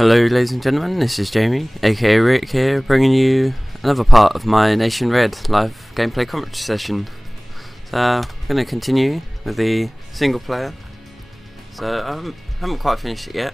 Hello, ladies and gentlemen. This is Jamie, aka Rick, here, bringing you another part of my Nation Red live gameplay commentary session. So, I'm going to continue with the single player. So, I haven't, haven't quite finished it yet.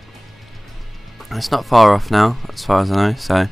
It's not far off now, as far as I know. So, you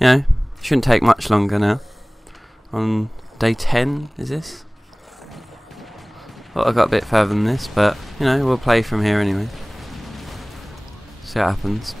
know, shouldn't take much longer now. On day 10, is this? Thought I got a bit further than this, but, you know, we'll play from here anyway. See what happens.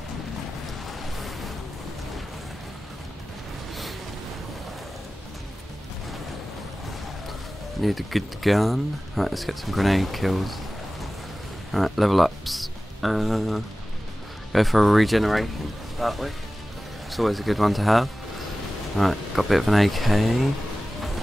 Need a good gun. Right, let's get some grenade kills. Alright, level ups. Uh, go for a regeneration start with. It's always a good one to have. Alright, got a bit of an AK.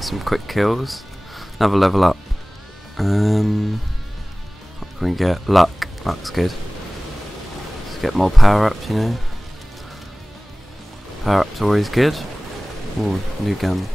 Some quick kills. Another level up. Um, what can we get? Luck. Luck's good. Let's get more power ups, you know. Power ups always good. Ooh, new gun.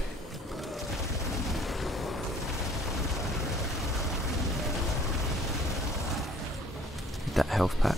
Need that health pack.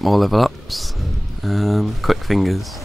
More level ups. Um, quick fingers.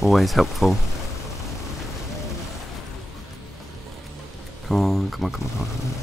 Always helpful. Come on, come on, come on, come on.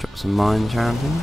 Drop some mines around him.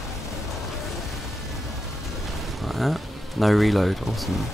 Like that. No reload, awesome.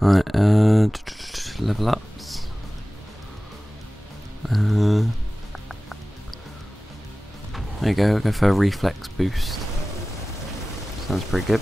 Alright, uh, level ups. Uh, there you go, go for a reflex boost. Sounds pretty good.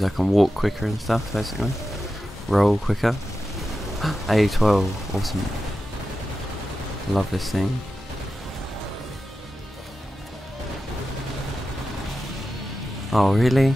Means I can walk quicker and stuff, basically. Roll quicker. A12, awesome. Love this thing. Oh, really?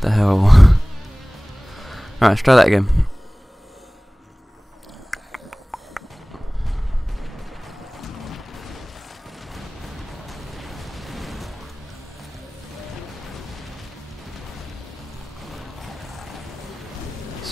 The hell? right, let's try that again.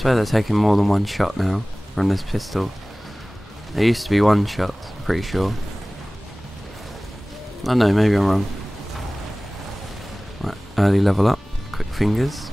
Swear they're taking more than one shot now from this pistol. There used to be one shot, I'm pretty sure. I don't know, maybe I'm wrong. Right, early level up, quick fingers.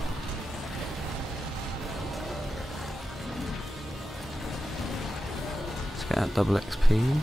Let's get that double XP.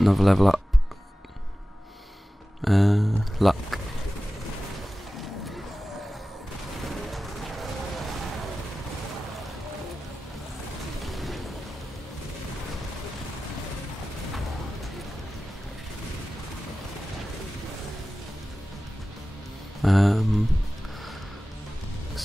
Another level up.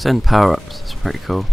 Send power ups. That's pretty cool.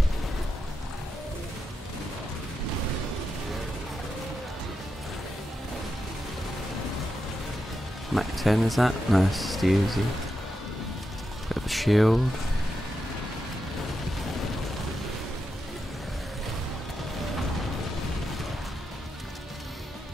Mac 10 is that? No, it's the Uzi. Bit of a shield.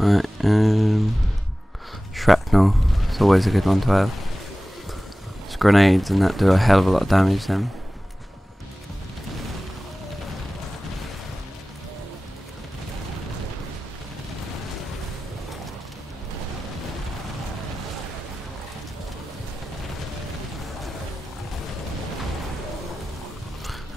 Right, um, shrapnel. It's always a good one to have. It's grenades and that do a hell of a lot of damage then.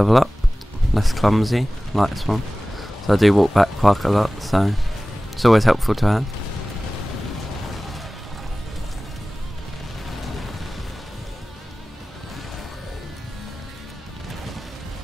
Level up. Less clumsy, like this one. So I do walk back quite a lot, so it's always helpful to have.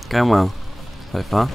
Going well so far.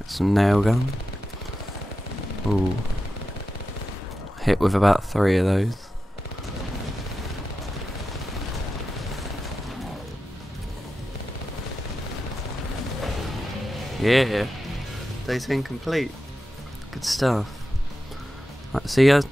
Got some nail gun. Ooh. Hit with about three of those. Yeah. Day 10 complete. Good stuff. Right, see, I,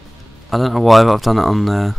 I don't know why, but I've done it on the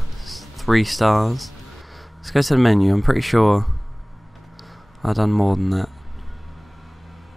three stars. Let's go to the menu. I'm pretty sure I've done more than that.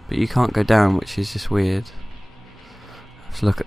But you can't go down, which is just weird. Let's look at.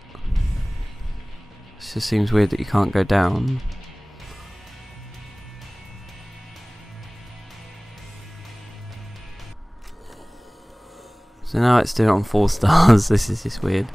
It just seems weird that you can't go down. So now it's doing it on four stars. this is just weird.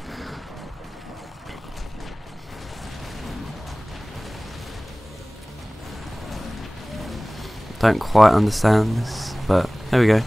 Don't quite understand this, but there we go.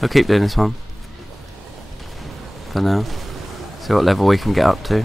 We'll keep doing this one for now. See what level we can get up to.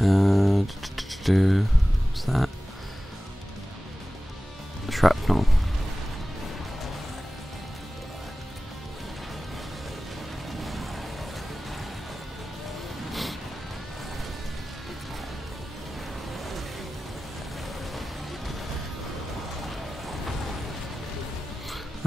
Uh, what's that? Shrapnel.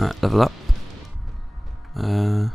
Alright, level up. Uh,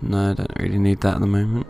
no, I don't really need that at the moment.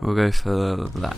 We'll go for that.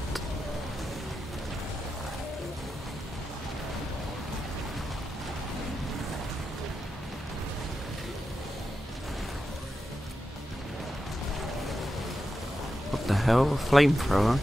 What the hell? A flamethrower?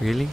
Really?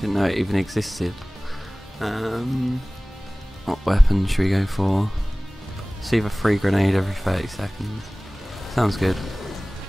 Didn't know it even existed. Um, what weapon should we go for? See a free grenade every 30 seconds. Sounds good.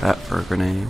that for a grenade.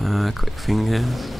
Uh, quick fingers.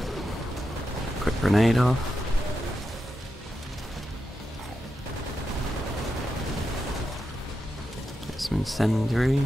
Quick grenade off. Get some incendiary.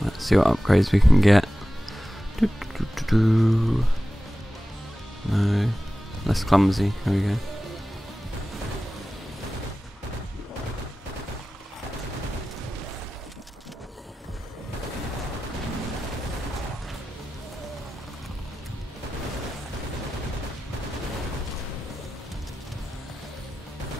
Let's see what upgrades we can get. No, less clumsy. Here we go.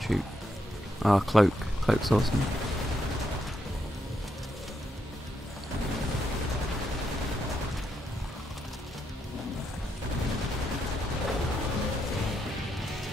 Shoot. Ah, cloak. Cloak's awesome.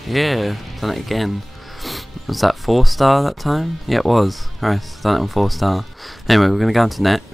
Yeah, done it again. Was that four star that time? Yeah, it was. Christ, done it on four star. Anyway, we're gonna go on to next.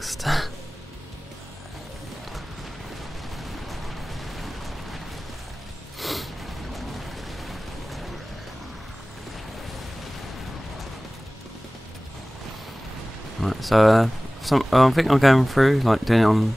So uh, some, uh, I think I'm going through like doing it on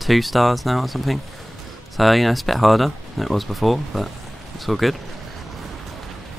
two stars now or something. So you know, it's a bit harder than it was before, but it's all good.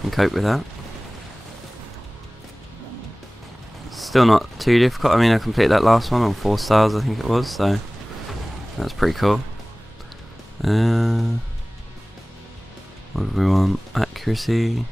Can cope with that. Still not too difficult. I mean, I completed that last one on four stars, I think it was. So that's pretty cool. Uh, what do we want? Accuracy.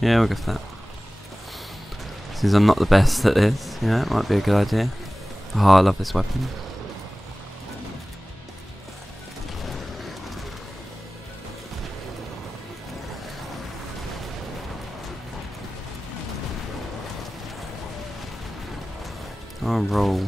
Yeah, we'll go for that. Since I'm not the best at this, you know, it might be a good idea. Oh, I love this weapon. I'll roll.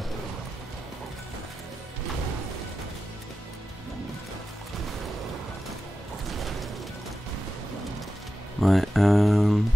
Right, um,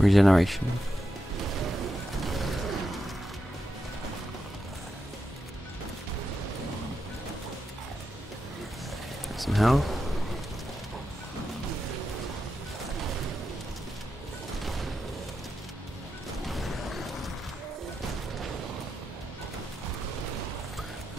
regeneration.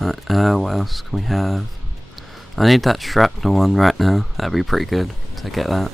Uh, uh, what else can we have? I need that shrapnel one right now. That'd be pretty good to get that.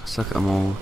I suck at them all.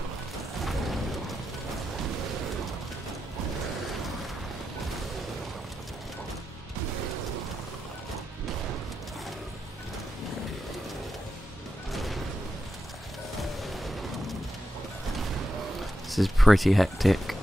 This is pretty hectic.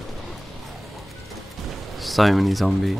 So many zombies.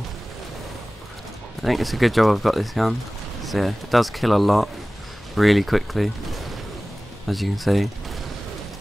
I think it's a good job I've got this gun. So yeah, it does kill a lot really quickly. As you can see.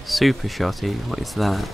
Super shotty, what is that?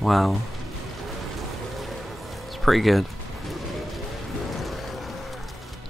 Wow. It's pretty good.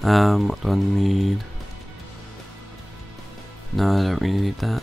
Um, what do I need? No, I don't really need that.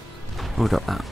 We'll drop that.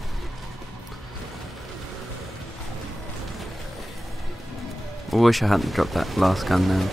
I wish I hadn't dropped that last gun now.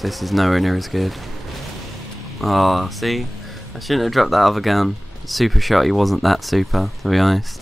This is nowhere near as good. Oh, see? I shouldn't have dropped that other gun. Super shotty wasn't that super, to be honest.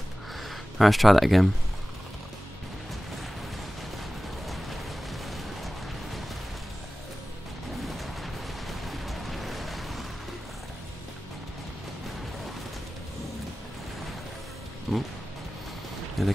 Right, let's try that again.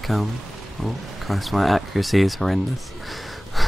Come. Oh, Christ, my accuracy is horrendous.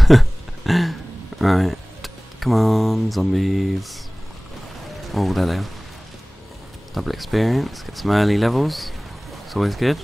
right. Come on, zombies. Oh, there they are. Double experience, get some early levels. It's always good.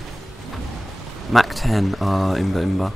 Mac 10, ah, uh, akimbo akimbo.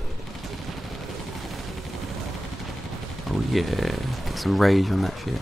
Oh yeah, get some rage on that shit.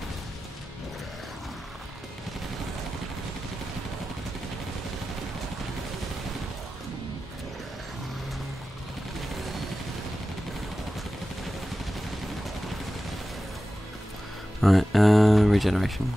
Right, uh, regeneration.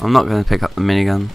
I'm not going to pick up the minigun.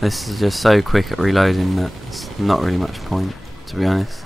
This is just so quick at reloading that it's not really much point, to be honest.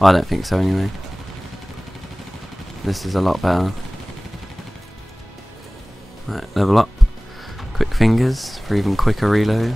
I don't think so anyway. This is a lot better. Right, level up. Quick fingers for even quicker reload.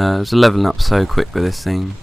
Uh, it was leveling up so quick with this thing.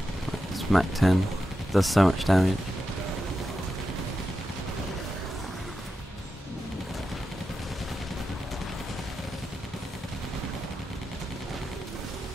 It's Mac 10. Does so much damage.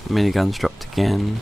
Miniguns dropped again.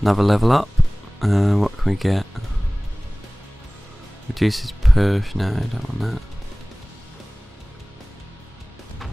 Another level up. Uh, what can we get? Reduces push. No, I don't want that.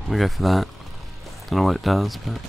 We go for that. Don't know what it does, but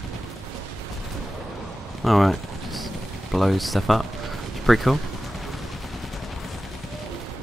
alright, just blows stuff up. It's pretty cool.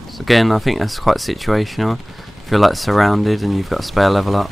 So again, I think that's quite situational. If you're like surrounded and you've got a spare level up,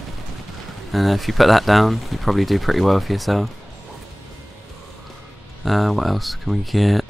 and if you put that down, you probably do pretty well for yourself. Uh, what else can we get?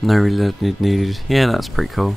No reload needed. Yeah, that's pretty cool.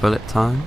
Bullet time.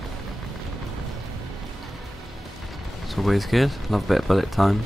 It's always good. Love a bit of bullet time.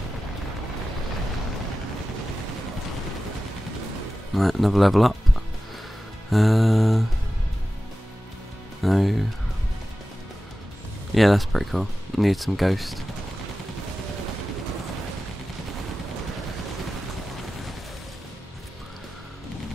Right, another level up. Uh, no. Yeah, that's pretty cool. Need some ghost.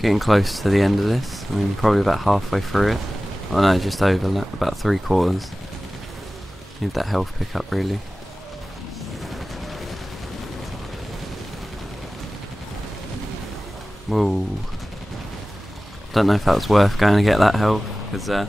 Getting close to the end of this. I mean, probably about halfway through it. Oh no, just over, about three quarters. Need that health pickup really. Whoa. Don't know if that was worth going to get that health, because uh,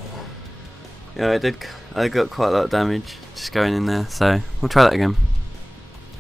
I did. I got quite a lot of damage just going in there, so we'll try that again.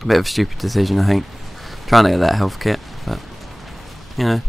A bit of a stupid decision, I think. Trying to get that health kit, but you know.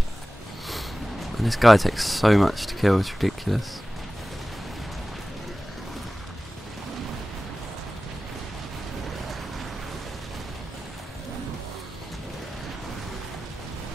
And this guy takes so much to kill, it's ridiculous.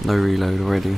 No reload already.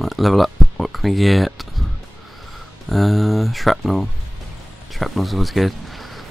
Right, level up. What can we get? Uh, shrapnel. Shrapnel's always good.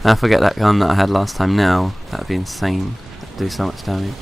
I forget that gun that I had last time now, that'd be insane. That'd do so much damage.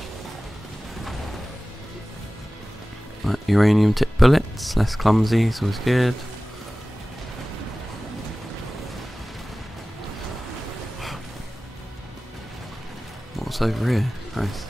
Uranium tip bullets, less clumsy, is always good. What's over here? Nice.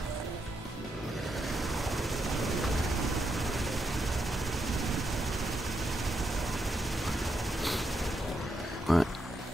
Right,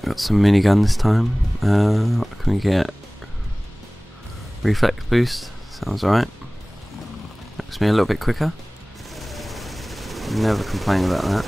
got some minigun this time. Uh, what can we get? Reflex boost, sounds alright. Makes me a little bit quicker. Never complain about that.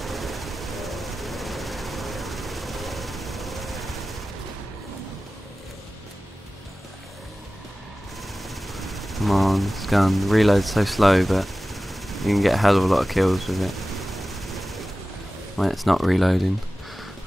Come on, this gun. Reload's so slow, but you can get a hell of a lot of kills with it. When it's not reloading.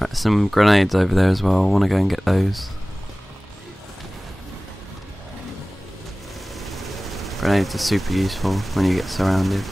Right, some grenades over there as well. I want to go and get those. Grenades are super useful when you get surrounded.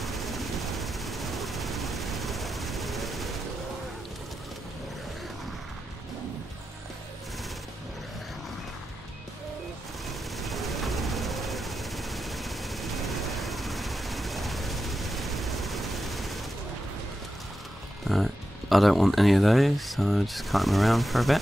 I don't want any of those, so I'll just cut them around for a bit.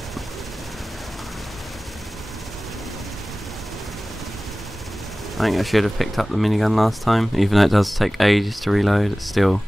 I think I should have picked up the minigun last time, even though it does take ages to reload, it's still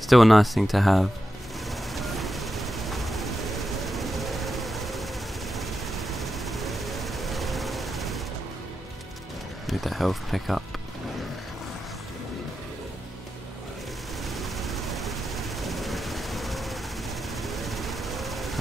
still a nice thing to have. Need the health pickup.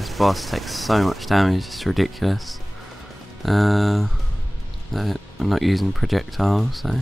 This boss takes so much damage, it's ridiculous. Uh, I'm not using projectiles, so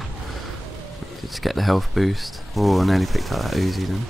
just get the health boost. Oh, I nearly picked up that Uzi then.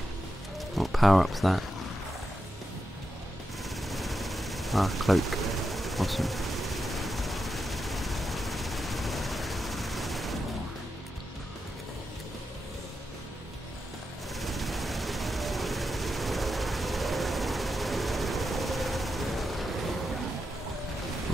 What power up's that? Ah, cloak. Awesome.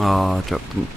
Oh, I dropped him.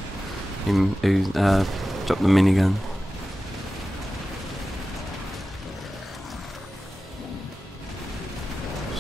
him uh, dropped the minigun.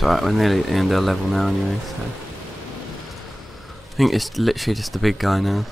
Alright, we're nearly at the end of the level now anyway, so. I think it's literally just the big guy now.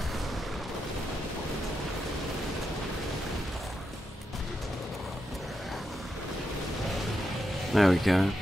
There we go.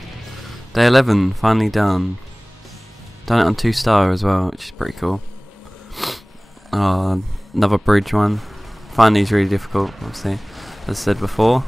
Day 11, finally done. Done it on 2 star as well, which is pretty cool. Oh, another bridge one. Find these really difficult, obviously, as I said before.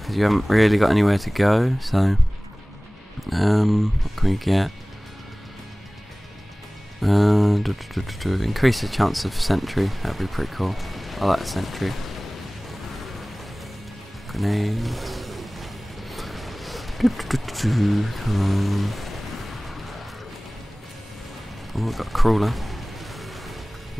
Because you haven't really got anywhere to go, so. Um, what can we get? Uh, do, do, do, increase the chance of sentry, that'd be pretty cool. I like sentry. Grenades. Come on. Oh, I've got a crawler.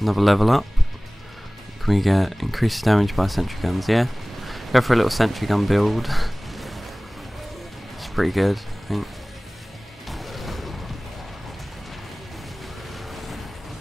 Another level up. Can we get increased damage by sentry guns? Yeah. Go for a little sentry gun build. it's pretty good, I think.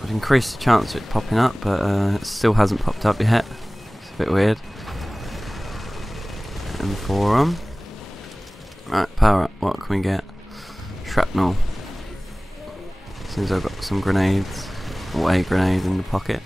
I've increased the chance of it popping up, but uh, it still hasn't popped up yet. It's a bit weird. And forearm. Right, power up. What can we get? Shrapnel. Seems I've got some grenades. A grenade in the pocket.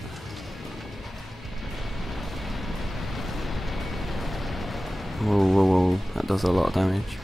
Whoa, whoa, whoa. That does a lot of damage.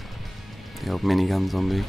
The old minigun zombie.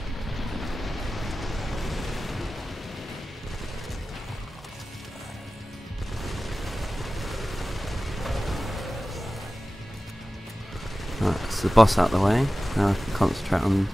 Right, that's the boss out the way. Now I can concentrate on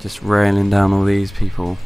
just railing down all these people.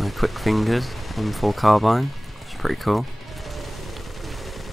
My quick fingers on full carbine. It's pretty cool.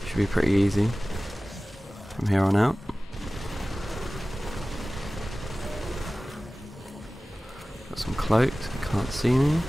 Should be pretty easy from here on out. Got some cloaked, can't see me.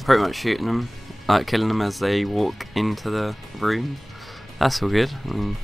Pretty much shooting them, like killing them as they walk into the room. That's all good. I mean,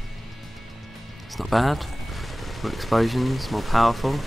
it's not bad. Multiple explosions, more powerful.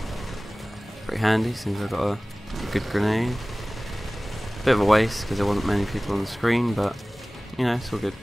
Pretty handy since I've got a good grenade. Bit of a waste because there wasn't many people on the screen, but you know, it's all good.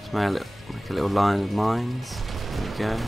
Just make a little, make a little line of mines. There we go.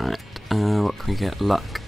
Alright, uh, what can we get? Luck.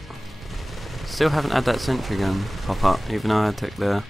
Still haven't had that sentry gun pop up, even though I took the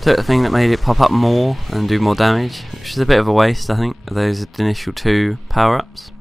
took the thing that made it pop up more and do more damage, which is a bit of a waste, I think, of those initial two power-ups.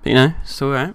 But you know, it's alright.